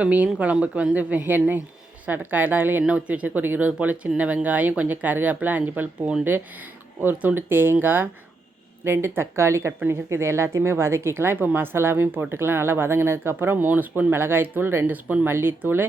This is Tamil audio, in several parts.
இப்போ மீன் குழம்புக்கு வந்து எண்ணெய் சட கடாயில் எண்ணெய் ஊற்றி வச்சிருக்க ஒரு இருபது போல் சின்ன வெங்காயம் கொஞ்சம் கருவேப்பிலை அஞ்சு பல் பூண்டு ஒரு துண்டு தேங்காய் ரெண்டு தக்காளி கட் பண்ணி வச்சுருக்கு இது எல்லாத்தையுமே வதக்கிக்கலாம். இப்போ மசாலாவையும் போட்டுக்கலாம். நல்லா வதங்கினதுக்கப்புறம் மூணு ஸ்பூன் மிளகாய்த்தூள் ரெண்டு ஸ்பூன் மல்லித்தூள்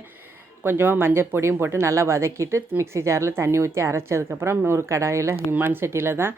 கொஞ்சமாக மஞ்சள் பொடியும் போட்டு நல்லா வதக்கிட்டு மிக்ஸி ஜாரில் தண்ணி ஊற்றி அரைச்சதுக்கப்புறம் ஒரு கடாயில் விமான சட்டியில் தான்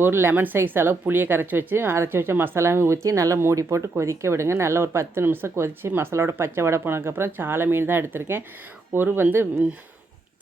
ஒரு லெமன் சைஸ் அளவு புளியை கரைச்சி வச்சு அரைச்சி வச்ச மசாலாவும் ஊற்றி நல்லா மூடி போட்டு கொதிக்க விடுங்க. நல்லா ஒரு பத்து நிமிஷம் கொதித்து மசாலாவோட பச்சை வடை போனதுக்கப்புறம் சாலை மீன் தான் எடுத்திருக்கேன். ஒரு வந்து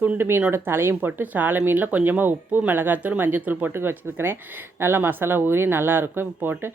துண்டு மீனோட தலையும் போட்டு சாலை மீனில் கொஞ்சமாக உப்பு மிளகாத்தூள் மஞ்சத்தூள் போட்டு வச்சுருக்கிறேன். நல்லா மசாலா ஊறி நல்லாயிருக்கும் போட்டு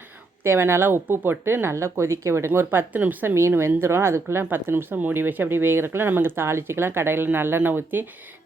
தேவையான உப்பு போட்டு நல்லா கொதிக்க விடுங்க. ஒரு பத்து நிமிஷம் மீன் வெந்துடும் அதுக்குள்ளே பத்து நிமிஷம் மூடி வச்சு அப்படி வேகிறதுக்குள்ள நமக்கு தாளிச்சிக்கலாம். கடையில் நல்லெண்ணெய் ஊற்றி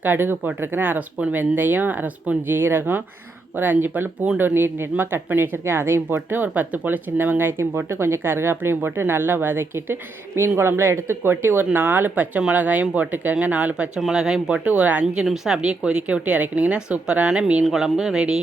கடுகு போட்டிருக்கிறேன். அரை ஸ்பூன் வெந்தயம் அரை ஸ்பூன் ஜீரகம் ஒரு அஞ்சு பல் பூண்டு ஒரு நீட் நீட்டமாக கட் பண்ணி வச்சுருக்கேன். அதையும் போட்டு ஒரு பத்து போல் சின்ன வெங்காயத்தையும் போட்டு கொஞ்சம் கருவேப்பிலையும் போட்டு நல்லா வதக்கிட்டு மீன் குழம்புல எடுத்து கொட்டி ஒரு நாலு பச்சை மிளகாயும் போட்டுக்கோங்க. நாலு பச்சை மிளகாயும் போட்டு ஒரு அஞ்சு நிமிஷம் அப்படியே கொதிக்க விட்டு இறக்கினீங்கன்னா சூப்பரான மீன் குழம்பு ரெடி.